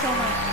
so much.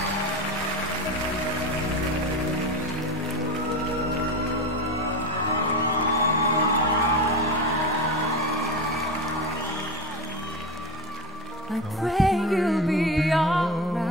I pray you'll be alright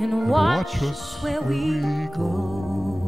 and watch, us where we go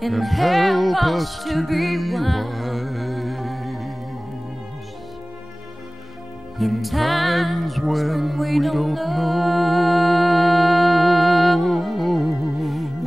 and help us to be one. Don't know.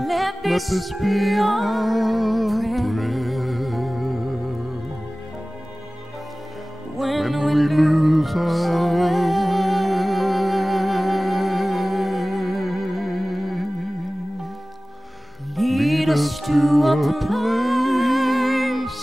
Let this be our prayer when we lose our way. Lead us to a place,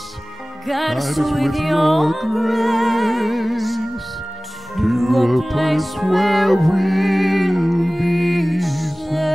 guide us with your grace, place where we'll be saved.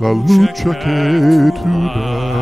La luce che tu dai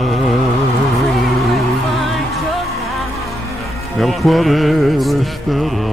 nel cuore resterà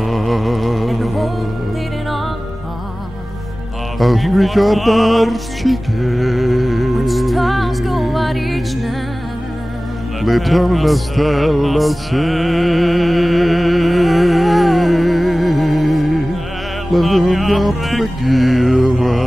a ricordarci che l'eterna stella sei la mia preghiera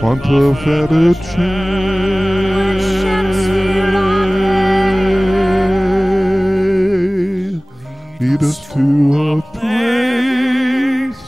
quanta fede c'è lead us to a place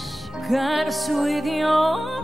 Guide us with your.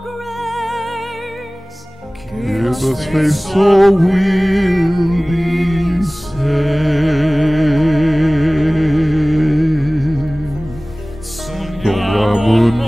Give us faith so we'll be saved.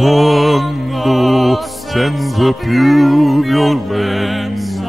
Mondo senza più violenza,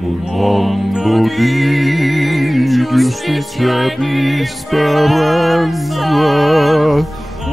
un mondo di giustizia e di speranza.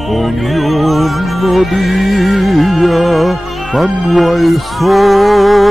Ognuno dia quando al sol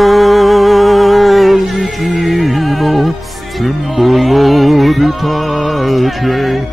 vicino simbolo di pace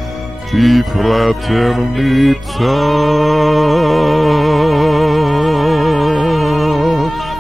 di fraternità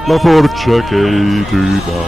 la forza che ti dà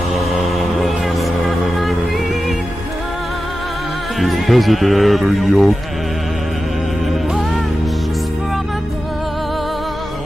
il desiderio che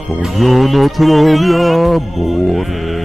above. ognuno trovi amore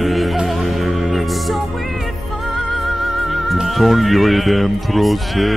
find intorno e dentro sé.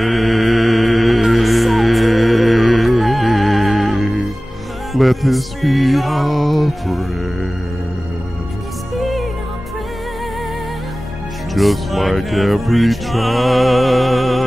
Let this be our prayer. just like every child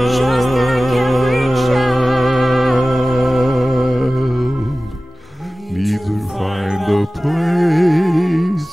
place.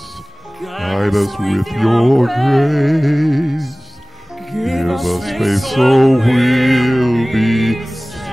Guide us with your grace. Give us faith so we'll be saved.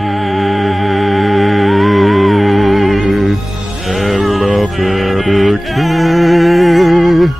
Ella fede che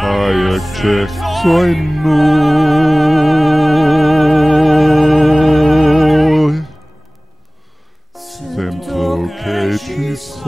hai accesso in noi. Sento che ci salve.